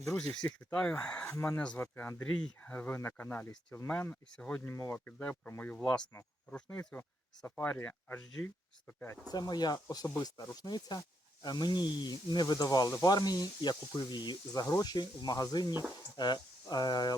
Друзі, всіх вітаю! Мене звати Андрій, ви на каналі Steelman. І сьогодні мова піде про мою власну рушницю Safari HG 105. Це моя особиста рушниця. Е, Мені її не видавали в армії. Я купив її за гроші в магазині е, е,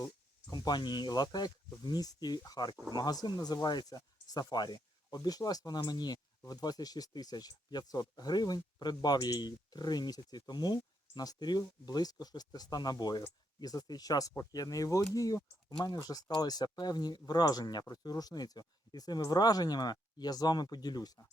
компанії Latec в місті Харків. Магазин називається Safari. Обійшлась вона мені в 26 тисяч 500 гривень. Придбав я її 3 місяці тому на стріл близько 600 набоїв. І за цей час, поки я нею володію, у мене вже сталися певні враження про цю рушницю. І цими враженнями я з вами поділюся.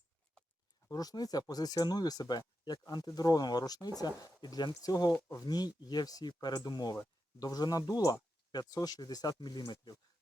Рушниця позиціонує себе як антидронова рушниця, і для цього в ній є всі передумови. Довжина дула 560 мм.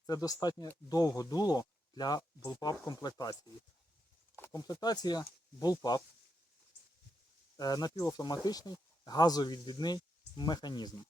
Це достатньо довго дуло для bullpup комплектації. Комплектація bullpup е, напівавтоматичний газовідвідний механізм.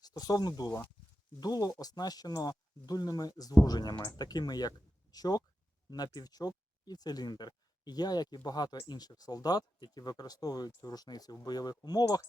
Стосовно дула. Дуло оснащено дульними звуженнями, такими як чок, напівчок і циліндр. Я, як і багато інших солдат, які використовують цю рушницю в бойових умовах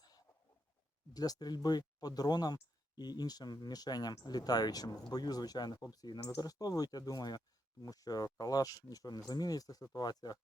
для стрільби по дронам і іншим мішеням літаючим. В бою, звичайно, хлопці її не використовують, я думаю, тому що калаш нічого не замінить в цих ситуаціях.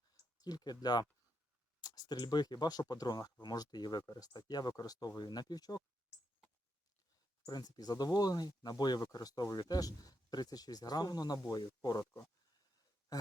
Тільки для стрільби хіба що по дронах ви можете її використати. Я використовую напівчок. В принципі, задоволений. Набої використовую теж 36 грам ну, набоїв, коротко.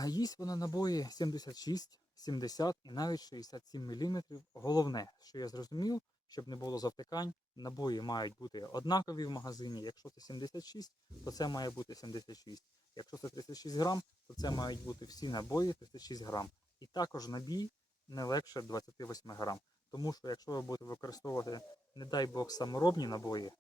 Їсть вона набої 76, 70 і навіть 67 мм. Головне, що я зрозумів, щоб не було завтикань, набої мають бути однакові в магазині. Якщо це 76, то це має бути 76. Якщо це 36 грам, то це мають бути всі набої 36 грам. І також набій не легше 28 грам. Тому що якщо ви будете використовувати, не дай Бог, саморобні набої,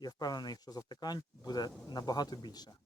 я впевнений, що завтикань буде набагато більше.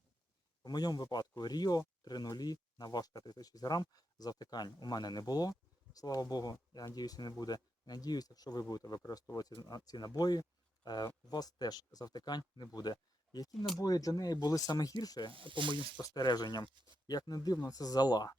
У моєму випадку Ріо 3.0 на важка 36 грам. Завтикань у мене не було. Слава Богу, я надіюся, не буде. Надіюся, якщо ви будете використовувати ці- набої, е, у вас теж завтикань не буде. Які набої для неї були саме гірше, по моїм спостереженням, як не дивно, це зала.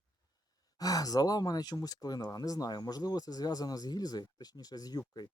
Зала в мене чомусь клинила. Не знаю, можливо, це зв'язано з гільзою, точніше з юбкою.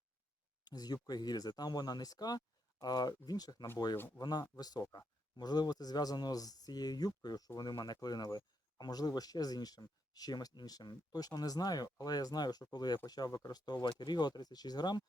З юбкою гільзи. Там вона низька, а в інших набоїв вона висока. Можливо, це зв'язано з цією юбкою, що вони в мене клинили, а можливо ще з іншим, з чимось іншим. Точно не знаю, але я знаю, що коли я почав використовувати Ріо 36 грам,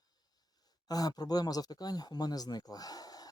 проблема завтикань у мене зникла.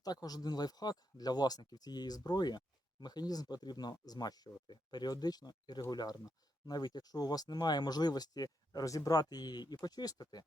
Також один лайфхак для власників цієї зброї. Механізм потрібно змащувати періодично і регулярно. Навіть якщо у вас немає можливості розібрати її і почистити,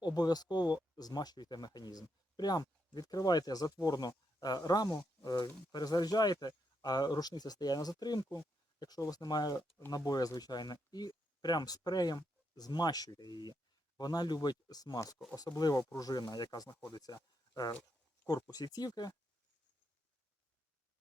обов'язково змащуйте механізм. Прям відкривайте затворну е, раму, е, перезаряджаєте, а рушниця стає на затримку, якщо у вас немає набою, звичайно, і прям спреєм змащуйте її. Вона любить смазку, особливо пружина, яка знаходиться е, в корпусі цівки.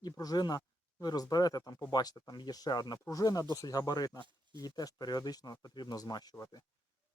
І пружина, ви розберете, там побачите, там є ще одна пружина, досить габаритна, її теж періодично потрібно змащувати.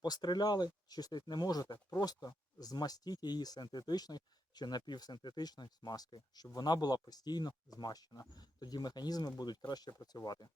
Постріляли, чистити не можете, просто змастіть її синтетичною чи напівсинтетичною смазкою, щоб вона була постійно змащена. Тоді механізми будуть краще працювати.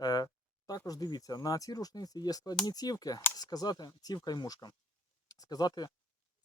Е, також дивіться, на цій рушниці є складні цівки, сказати цівка і мушка. Сказати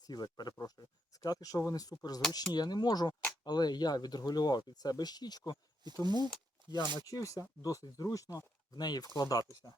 цілик, перепрошую. Сказати, що вони супер зручні, я не можу, але я відрегулював під себе щічку, і тому я навчився досить зручно в неї вкладатися.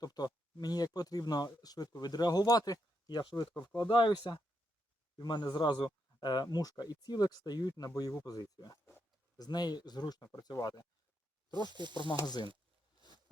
Тобто мені як потрібно швидко відреагувати, я швидко вкладаюся, і в мене зразу е, мушка і цілик стають на бойову позицію. З неї зручно працювати. Трошки про магазин.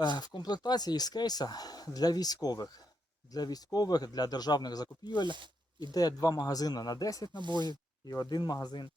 Е, в комплектації з кейса для військових. Для військових, для державних закупівель іде два магазини на 10 набоїв і один магазин,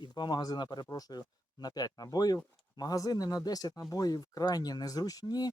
і два магазини, перепрошую, на 5 набоїв. Магазини на 10 набоїв крайні незручні.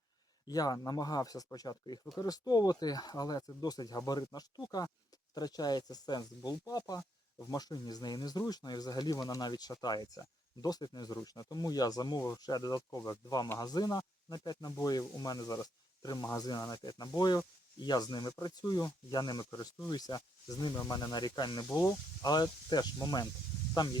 Я намагався спочатку їх використовувати, але це досить габаритна штука. Втрачається сенс булпапа, в машині з неї незручно і взагалі вона навіть шатається. Досить незручно. Тому я замовив ще додаткових два магазина на 5 набоїв. У мене зараз три магазини на 5 набоїв. Я з ними працюю, я ними користуюся, з ними в мене нарікань не було. Але теж момент. Там є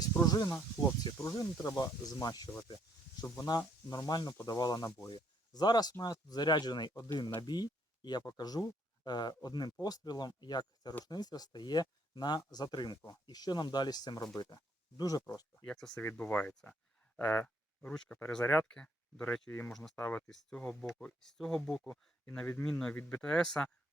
пружина, хлопці, пружину треба змащувати, щоб вона нормально подавала набої. Зараз в мене тут заряджений один набій, і я покажу, е, одним пострілом, як ця рушниця стає на затримку. І що нам далі з цим робити? Дуже просто, як це все відбувається. Е, ручка перезарядки, до речі, її можна ставити з цього боку і з цього боку. І на відмінно від БТС,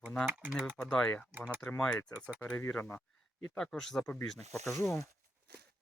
вона не випадає, вона тримається, це перевірено. І також запобіжник покажу вам.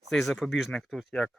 Цей запобіжник тут як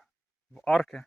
в арки.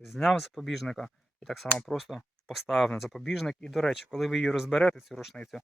Зняв запобіжника і так само просто поставив на запобіжник. І, до речі, коли ви її розберете, цю рушницю,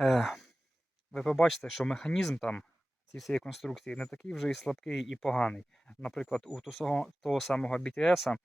е, ви побачите, що механізм там цієї всієї конструкції не такий вже і слабкий і поганий. Наприклад, у того, того самого BTS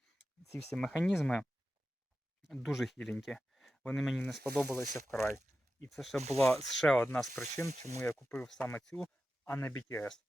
ці всі механізми дуже хіленькі. Вони мені не сподобалися вкрай. І це ще була ще одна з причин, чому я купив саме цю, а не BTS.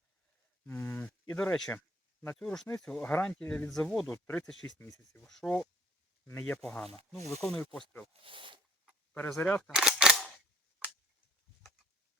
І до речі, на цю рушницю гарантія від заводу 36 місяців, що не є погано. Ну, виконую постріл. Перезарядка.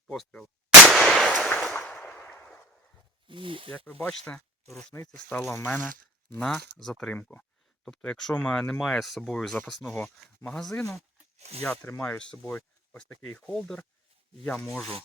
Постріл. І, як ви бачите, рушниця стала в мене на затримку. Тобто, якщо немає з собою запасного магазину, я тримаю з собою ось такий холдер, я можу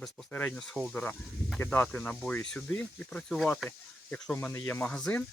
безпосередньо з холдера кидати набої сюди і працювати. Якщо в мене є магазин,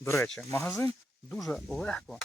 до речі, магазин дуже легко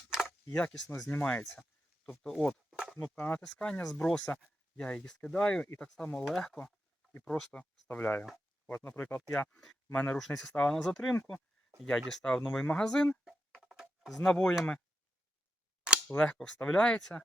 і якісно знімається. Тобто, от, кнопка натискання зброса, я її скидаю і так само легко і просто вставляю. От, наприклад, я, в мене рушниця стала на затримку, я дістав новий магазин з набоями, легко вставляється.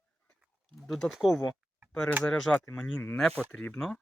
Додатково перезаряджати мені не потрібно.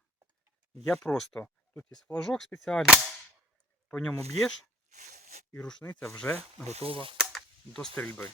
Я просто тут є флажок спеціальний, по ньому б'єш, і рушниця вже готова до стрільби.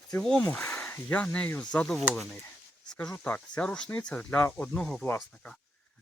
В цілому я нею задоволений. Скажу так, ця рушниця для одного власника.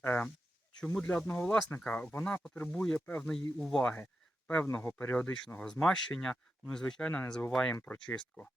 Е, чому для одного власника? Вона потребує певної уваги, певного періодичного змащення. Ну і, звичайно, не забуваємо про чистку.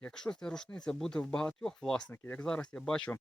Якщо ця рушниця буде в багатьох власників, як зараз я бачу,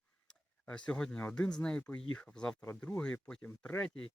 сьогодні один з нею поїхав, завтра другий, потім третій,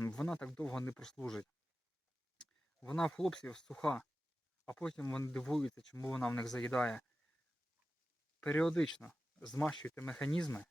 вона так довго не прослужить. Вона в хлопців суха, а потім вони дивуються, чому вона в них заїдає. Періодично змащуйте механізми,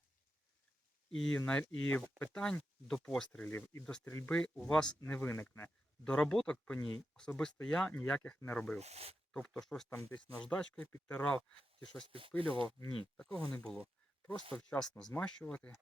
і, і питань до пострілів і до стрільби у вас не виникне. Доработок по ній особисто я ніяких не робив. Тобто щось там десь наждачкою підтирав чи щось підпилював. Ні, такого не було. Просто вчасно змащувати.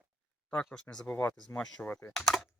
Також не забувати змащувати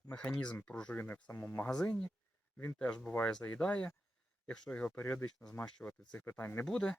механізм пружини в самому магазині. Він теж буває заїдає. Якщо його періодично змащувати, цих питань не буде.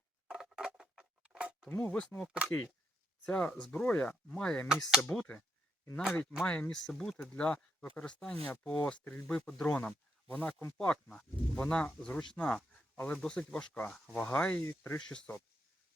Тому висновок такий: ця зброя має місце бути, і навіть має місце бути для використання по стрільби по дронам. Вона компактна, вона зручна, але досить важка. Вага її 3600.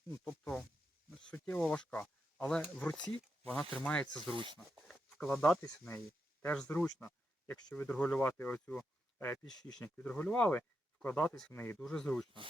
Ну, тобто суттєво важка. Але в руці вона тримається зручно. Вкладатись в неї теж зручно. Якщо відрегулювати оцю е, підшічник, відрегулювали, вкладатись в неї дуже зручно.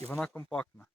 І вона компактна.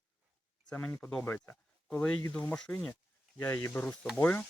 Це мені подобається. Коли я їду в машині, я її беру з собою,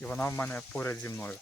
і вона в мене поряд зі мною.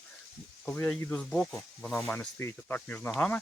Коли я їду збоку, вона в мене стоїть отак між ногами,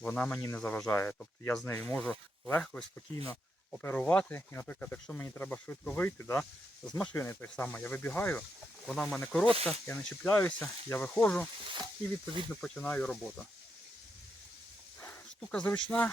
вона мені не заважає. Тобто я з нею можу легко і спокійно оперувати. І, наприклад, якщо мені треба швидко вийти, да, з машини той саме, я вибігаю, вона в мене коротка, я не чіпляюся, я виходжу і відповідно починаю роботу. Штука зручна.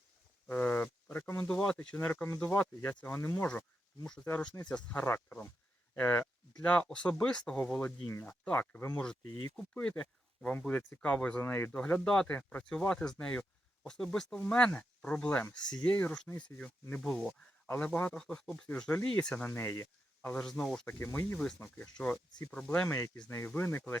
Е, рекомендувати чи не рекомендувати, я цього не можу, тому що ця рушниця з характером. Е, для особистого володіння, так, ви можете її купити, вам буде цікаво за нею доглядати, працювати з нею. Особисто в мене проблем з цією рушницею не було. Але багато хто хлопців жаліється на неї. Але ж знову ж таки, мої висновки, що ці проблеми, які з нею виникли,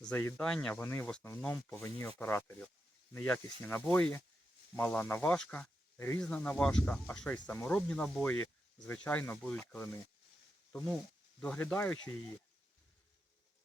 заїдання, вони в основному по вині операторів. Неякісні набої, мала наважка, різна наважка, а ще й саморобні набої, звичайно, будуть клини. Тому, доглядаючи її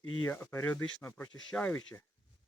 і періодично прочищаючи,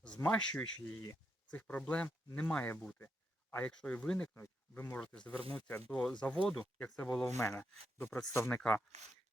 змащуючи її, цих проблем не має бути. А якщо і виникнуть, ви можете звернутися до заводу, як це було в мене, до представника,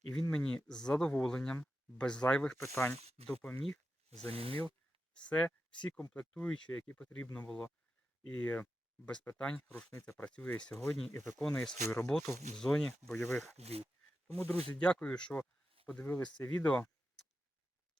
і він мені з задоволенням, без зайвих питань допоміг, замінив все, всі комплектуючі, які потрібно було. І без питань рушниця працює сьогодні і виконує свою роботу в зоні бойових дій. Тому, друзі, дякую, що подивились це відео.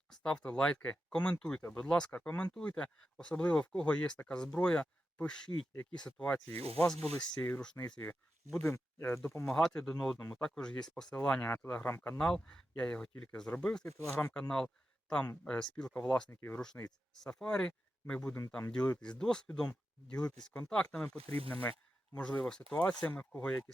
Ставте лайки, коментуйте, будь ласка, коментуйте, особливо в кого є така зброя. Пишіть, які ситуації у вас були з цією рушницею. Будемо е, допомагати один одному. Також є посилання на телеграм-канал. Я його тільки зробив, цей телеграм-канал. Там е, спілка власників рушниць Safari. Ми будемо там ділитись досвідом, ділитись контактами потрібними, можливо, ситуаціями, в кого які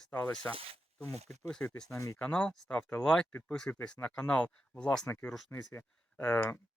сталися. Тому підписуйтесь на мій канал, ставте лайк, підписуйтесь на канал власники рушниці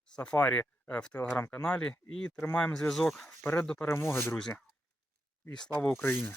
Safari е, в телеграм-каналі і тримаємо зв'язок вперед до перемоги, друзі. І слава Україні!